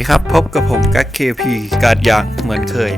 ดีครับ พบกับผมกั๊ก KP การดยางเหมือนเคย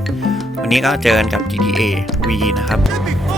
วันนี้ก็เจอกันกับ GTA V นะครับ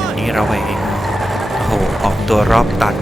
วันนี้เราไปโอ้โหออกตัวรอบตัด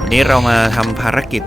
วันนี้เรามาทำภารกิจ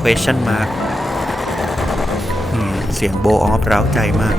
question mark เสียงโบออฟเร้าใจมาก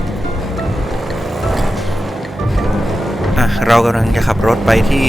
อะ เรากำลังจะขับรถไปที่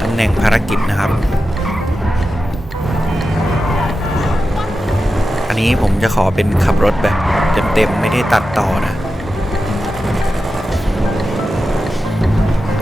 ตำแหน่งภารกิจนะครับ อันนี้ผมจะขอเป็นขับรถแบบเต็มๆไม่ได้ตัดต่อนะ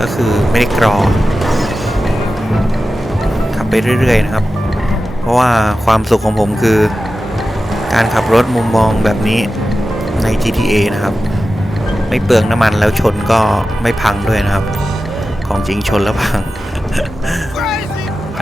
ก็คือไม่ได้กรอ ขับไปเรื่อยๆนะครับ เพราะว่าความสุขของผมคือ การขับรถมุมมองแบบนี้ใน GTA นะครับ ไม่เปลืองน้ำมันแล้วชนก็ไม่พังด้วยนะครับ ของจริงชนแล้วพัง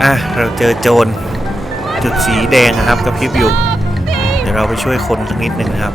อะ เราเจอโจรจุดสีแดงนะครับกับพริบอยู่ ดี๋ยวเราไปช่วยคนสักนิดหนึ่งนะครับ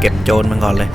เก็บโจรมันก่อนเลย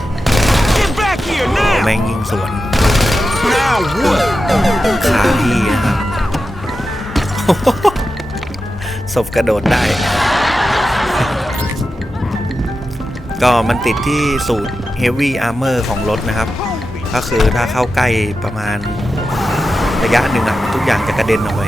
แม่งยิงสวน Now what? คาที่นะครับศพกระโดดได้ ก็มันติดที่สูตร Heavy Armor ของรถนะครับ ก็คือถ้าเข้าใกล้ประมาณระยะหนึ่งอะทุกอย่างจะกระเด็นออกไป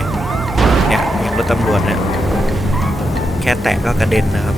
เนี่ยอย่างรถตำรวจเนี่ยแค่แตะก็กระเด็นนะครับ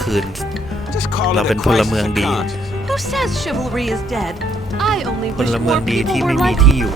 คืน Just call เรา it เป็น a พลเมือง crisis ดี of conscience. Who says chivalry is dead? I only พ wish ลเมือง more ดี people ที่ were ไม่มี like ที่อยู่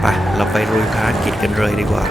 ไปเราไปรุยภารกิจกันเลยดีกว่า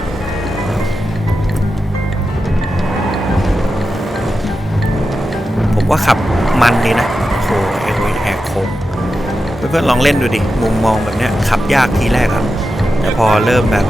ผมว่าขับมันดีนะโอ้โหเอวแหกโค้งเพื่อนๆลองเล่นดูดิ มุมมองแบบเนี้ยขับยากทีแรกครับ แต่พอเริ่มแบบ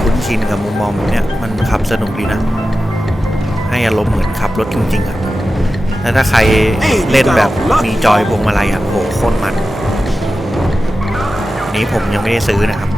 คุ้นชินกับมุมมองแบบเนี้ยมันขับสนุกดีนะ ให้อารมณ์เหมือนขับรถจริงๆอะแล้วถ้าใครเล่นแบบมีจอยพวงมาลัยอะโหโคตรมันอันนี้ผมยังไม่ได้ซื้อนะครับ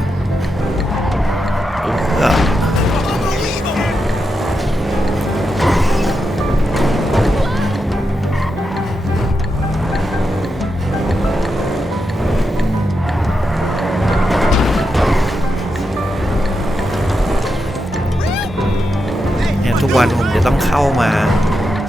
ทุกวันผมจะต้องเข้ามา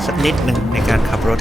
สักนิดหนึ่งในการขับรถ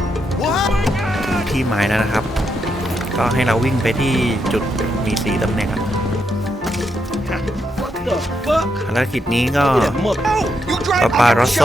ถึงที่หมายแล้วนะครับ ก็ให้เราวิ่งไปที่จุดมีสีตำแหน่งครับภารกิจนี้ก็ปาปารอสโซ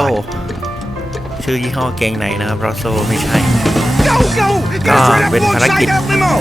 ชื่อยี่ห้อเกงไหนนะครับรอสโซไม่ใช่ ก็เป็นภารกิจ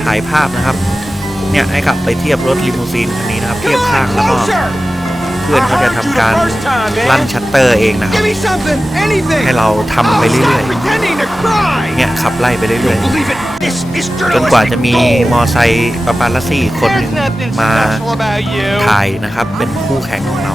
ถ่ายภาพนะครับ เนี่ยให้ขับไปเทียบรถลิมูซีนคันนี้นะครับ เทียบข้างแล้วก็ เพื่อนเขาจะทำการลั่นชัตเตอร์เองนะครับ Give me something, anything! ให้เราทำไป Oh, เรื่ stop อย pretending to cry! ๆเนี่ยขับไล่ไปเรื่อย Believe it, this is ๆจนกว่าจะมี journalistic มอ gold. ไซค์ปาปาลัสซี่คนหนึ่ง There's nothing มา special about you. ถ่ายนะครับ เป็นคู่แข่งของเรา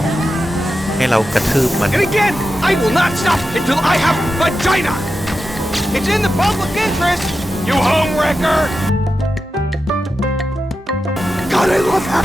ให้เรากระทืบมัน And again, I will not stop until I have vagina! It's in the public interest, you home wrecker! God, I love her!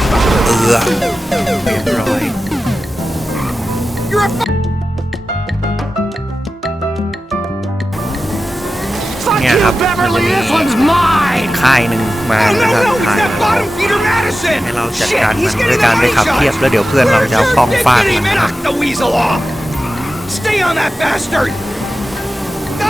มันจะ Beverly! มี This one's mine! ค่ายหนึ่งมา Oh นะ no, ครับ no, it's ถ่าย that เรา bottom feeder Madison! ให้เราจัด Shit, การ he's มัน getting ด้วยการ the ไป money ขับ shot. เทียบแล้วเดี๋ยวเพื่อนเราจะเอากล้อง Where's ฟาด your มัน dignity? นะครับ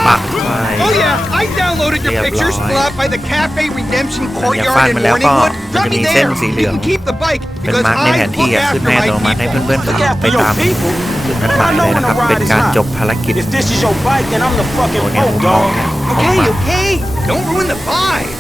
ปักไป Oh yeah, I downloaded your เรียบ pictures, ร้อย still out by the Cafe Redemption อย่า Courtyard ฟาด in มาแล้วก็ Morningwood. มัน Drop จะ me มีเส้น there. สีเหลื You อง can keep the bike เป็น because มาร์กใน I แผนที่ look อะขึ้น after ให้อั my ตโนมัติให้ people. เพื่อนๆฝึก Look after ไป your ตาม people. จุดนั้นหมายเลยนะครับ เป็นการจบภารกิจ If this is your bike, then I'm the โอ้ fucking เนี่ย boat, มุมมอง dog. เนี่ยออก Okay, มา okay. Don't ruin the vibe.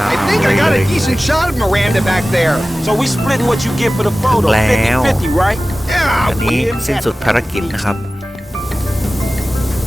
อ่า I think I เล got ย a decent shot of Miranda back there. So we splitting what you get for the photo, แล้ว 50-50, right? อัน Yeah, นี้สิ้นสุดภารกิจนะครับ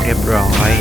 เรียบร้อย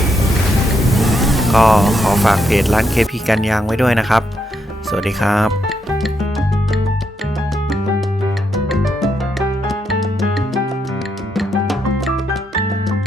ก็ขอฝากเพจร้านเคพีกันยางไว้ด้วยนะครับ สวัสดีครับ